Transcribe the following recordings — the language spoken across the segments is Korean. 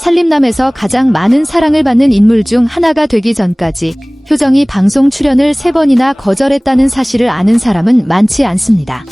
산림남에서 가장 많은 사랑을 받는 인물 중 하나가 되기 전까지 효정이 방송 출연을 세 번이나 거절했다는 사실을 아는 사람은 많지 않습니다.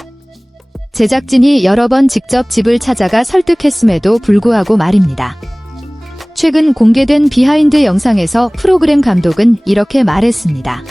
제작진이 여러 번 직접 집을 찾아가 설득했음에도 불구하고 말입니다. 최근 공개된 비하인드 영상에서 프로그램 감독은 이렇게 말했습니다.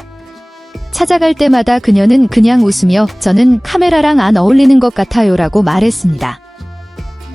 찾아갈 때마다 그녀는 그냥 웃으며 저는 카메라랑 안 어울리는 것 같아요라고 말했습니다.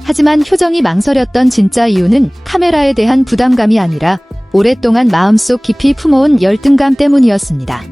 하지만 효정이 망설였던 진짜 이유는 카메라에 대한 부담감이 아니라 오랫동안 마음속 깊이 품어온 열등감 때문이었습니다.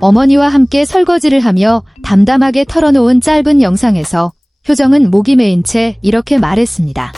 어머니와 함께 설거지를 하며 담담하게 털어놓은 짧은 영상에서 효정은 목이 메인 채 이렇게 말했습니다.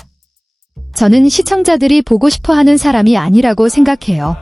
저는 시청자들이 보고 싶어 하는 사람이 아니라고 생각해요.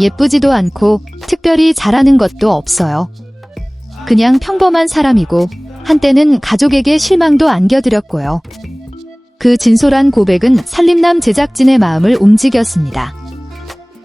예쁘지도 않고 특별히 잘하는 것도 없어요. 그냥 평범한 사람이고 한때는 가족에게 실망도 안겨드렸고요. 그 진솔한 고백은 살림남 제작진의 마음을 움직였습니다.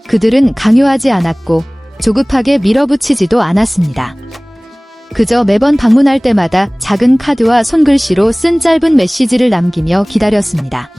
그들은 강요하지 않았고 조급하게 밀어붙이지도 않았습니다. 그저 매번 방문할 때마다 작은 카드와 손글씨로 쓴 짧은 메시지를 남기며 기다렸습니다.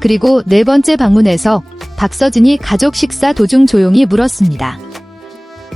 그리고 네 번째 방문에서 박서진이 가족 식사 도중 조용히 물었습니다.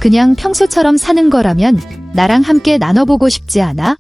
그냥 평소처럼 사는 거라면 나랑 함께 나눠보고 싶지 않아?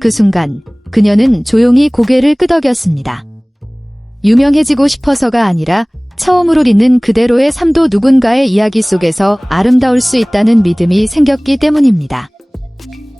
그 순간 그녀는 조용히 고개를 끄덕였습니다. 유명해지고 싶어서가 아니라 처음으로 있는 그대로의 삶도 누군가의 이야기 속에서 아름다울 수 있다는 믿음이 생겼기 때문입니다.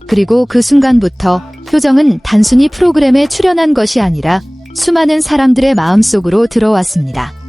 그리고 그 순간부터 효정은 단순히 프로그램에 출연한 것이 아니라 수많은 사람들의 마음속으로 들어왔습니다.